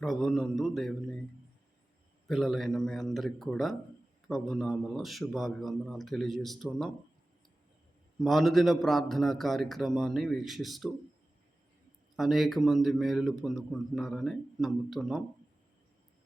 ప్రభునందు దేవుని పిల్లలైన మీ అందరికి కూడా ప్రభునామలో శుభాభివందనాలు తెలియజేస్తున్నాం. మానుదిన ప్రార్థన కార్యక్రమాన్ని వీక్షిస్తూ అనేక మంది మేలులు పొందుకుంటున్నారని నమ్ముతున్నాం.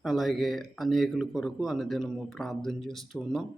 అలాగే అనేకుల కొరకు అనుదినము ప్రార్థన చేస్తూ ఉన్నాం.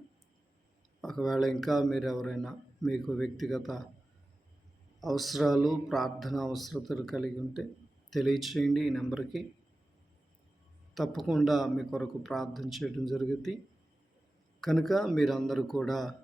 ఒకవేళ ఇంకా మీరు ఎవరైనా మీకు వ్యక్తిగత అవసరాలు ప్రార్థన అవసరతలు కలిగి ఉంటే తెలియచేయండి ఈ నెంబర్కి. తప్పకుండా మీ కొరకు ప్రార్థన చేయడం జరుగుతుంది కనుక మీరందరూ కూడా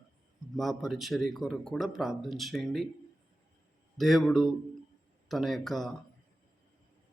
మా పరిచర్య కొరకు కూడా ప్రార్థన చేయండి. దేవుడు తన యొక్క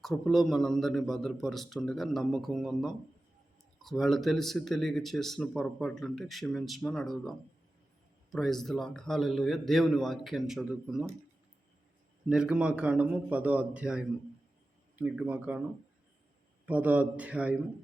కృపలో మనందరినీ భద్రపరుస్తుండగా నమ్మకంగా ఉందాం. ఒకవేళ తెలిసి తెలియక చేసిన పొరపాట్లు ఉంటే క్షమించమని అడుగుదాం. ప్రైజ్ ద లాడ్ హాలలోయ దేవుని వాక్యాన్ని చదువుకుందాం. నిర్గమాకాండము పదో అధ్యాయము. నిర్గమాకాండం పదాధ్యాయము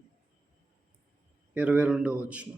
ఇరవై రెండవ వచ్చిన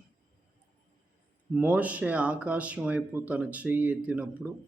మోషే ఆకాశం వైపు తన చెయ్యి ఎత్తినప్పుడు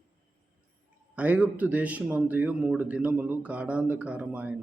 ఐగుప్తు దేశమంతయు మూడు దినములు గాఢాంధకారమాయన.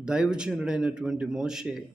దైవచనుడైనటువంటి మోషే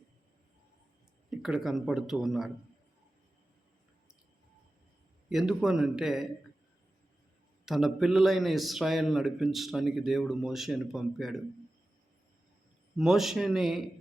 ఇక్కడ కనపడుతూ ఉన్నాడు. ఎందుకు అనంటే తన పిల్లలైన ఇస్రాయల్ నడిపించడానికి దేవుడు మోషేని పంపాడు. మోషేని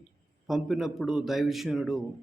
పంపినప్పుడు దైవశూనుడు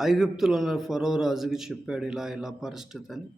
ఐగుప్తులో ఉన్న ఫరో రాజుకి చెప్పాడు ఇలా ఇలా పరిస్థితి అని.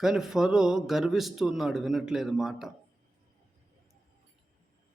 కానీ ఫరో గర్విస్తున్నాడు వినట్లేదు మాట.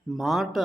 మాట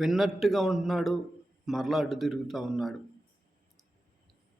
విన్నట్టుగా ఉంటున్నాడు మరలా అడ్డు తిరుగుతూ ఉన్నాడు.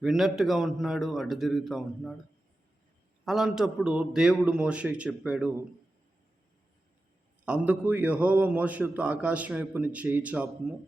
విన్నట్టుగా ఉంటున్నాడు అడ్డు తిరుగుతూ ఉంటున్నాడు. అలాంటప్పుడు దేవుడు మోషకి చెప్పాడు అందుకు యహోవ మోసతో ఆకాశం వైపుని చేయి చాపము.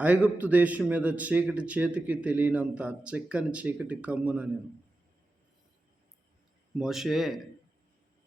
ఐగుప్తు దేశం మీద చీకటి చేతికి తెలియనంత చిక్కని చీకటి కమ్మున నేను. మోషే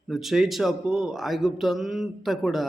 నువ్వు చేయి చాపు ఐగుప్తు అంతా కూడా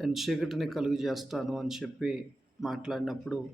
నేను చీకటిని కలుగు చేస్తాను అని చెప్పి మాట్లాడినప్పుడు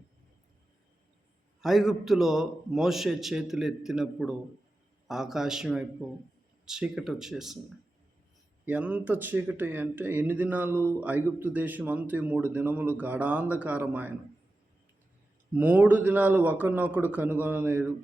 ఐగుప్తులో మోసే చేతులు ఎత్తినప్పుడు ఆకాశం వైపు చీకటి వచ్చేసింది. ఎంత చీకటి అంటే ఎన్ని దినాలు ఐగుప్తు దేశం అంతే మూడు దినములు గాఢాంధకారమాయన. మూడు దినాలు ఒకరినొకడు కనుగొనలేరు.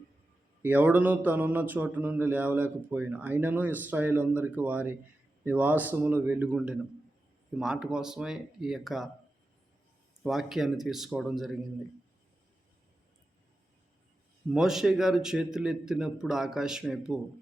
ఎవడనూ తనున్న చోటు నుండి లేవలేకపోయిన. అయినను ఇస్రాయిల్ అందరికీ వారి నివాసములు వెలుగుండెను. ఈ మాట కోసమే ఈ యొక్క వాక్యాన్ని తీసుకోవడం జరిగింది. మోషే గారు చేతులు ఎత్తినప్పుడు ఆకాశం వైపు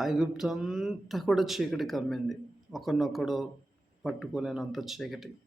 ఐగుప్తు అంతా కూడా చీకటి కమ్మింది. ఒకరినొకడు పట్టుకోలేనంత చీకటి.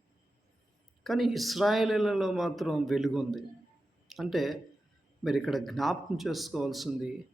కానీ ఇస్రాయేలీలలో మాత్రం వెలుగుంది. అంటే మీరు ఇక్కడ జ్ఞాపకం చేసుకోవాల్సింది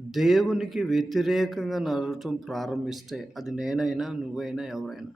దేవునికి వ్యతిరేకంగా నడవటం ప్రారంభిస్తే అది నేనైనా నువ్వైనా ఎవరైనా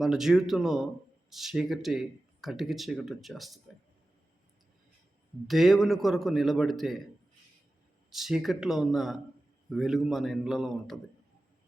మన జీవితంలో చీకటి కటికి చీకటి వచ్చేస్తుంది. దేవుని కొరకు నిలబడితే చీకట్లో ఉన్న వెలుగు మన ఇండ్లలో ఉంటుంది.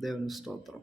దేవుని స్తోత్రం.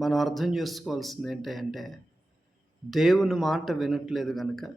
మనం అర్థం చేసుకోవాల్సింది ఏంటంటే దేవుని మాట వినట్లేదు కనుక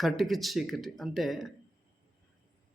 కటికి చీకటి అంటే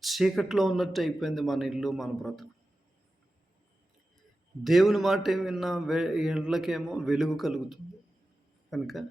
చీకట్లో ఉన్నట్టు అయిపోయింది మన ఇల్లు మన బ్రతుకు. దేవుని మాట విన్న ఇండ్లకేమో వెలుగు కలుగుతుంది. కనుక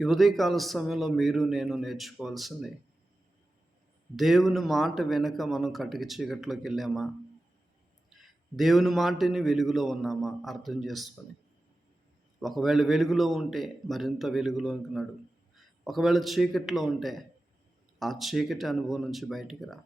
ఈ ఉదయకాల సమయంలో మీరు నేను నేర్చుకోవాల్సింది దేవుని మాట వెనక మనం కటిక చీకట్లోకి వెళ్ళామా? దేవుని మాటని వెలుగులో ఉన్నామా? అర్థం చేసుకొని ఒకవేళ వెలుగులో ఉంటే మరింత వెలుగులో ఉన్నాడు ఒకవేళ చీకట్లో ఉంటే ఆ చీకటి అనుభవం నుంచి బయటికి రా.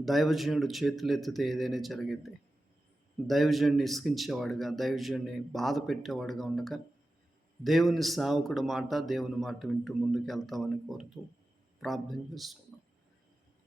దైవజనుడు చేతులెత్తితే ఏదైనా జరిగింది దైవజనుడిని ఇసుకించేవాడుగా దైవజనుడిని బాధ పెట్టేవాడుగా ఉండక దేవుని సావకుడు మాట దేవుని మాట వింటూ ముందుకు వెళ్తామని కోరుతూ ప్రార్థన చేసుకున్నాం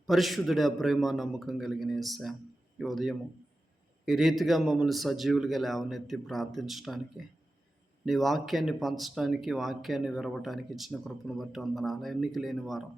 పరిశుద్ధుడే ప్రేమ నమ్మకం కలిగిన ఈ ఉదయము. ఈ రీతిగా మమ్మల్ని సజీవులుగా లేవనెత్తి ప్రార్థించడానికి నీ వాక్యాన్ని పంచడానికి వాక్యాన్ని విరవటానికి ఇచ్చిన కృపను బట్టి వందనాలు. ఎన్నిక లేని వారం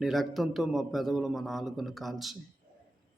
నీ రక్తంతో మా పెదవులు మా నాలుగును కాల్చి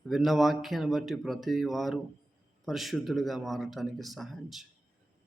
విన్న వాక్యాన్ని బట్టి ప్రతి వారు పరిశుద్ధులుగా మారటానికి సహాయం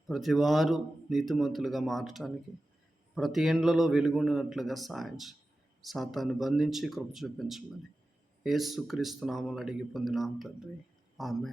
ప్రతి వారు నీతిమంతులుగా మారటానికి ప్రతి ఇండ్లలో వెలుగుండినట్లుగా సహాయం సాతాన్ని బంధించి కృప చూపించమని. ఏసుక్రీస్తు నామలు అడిగి పొందిన తండ్రి. ఆమె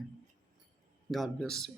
గాడ్ బ్లెస్ యూ.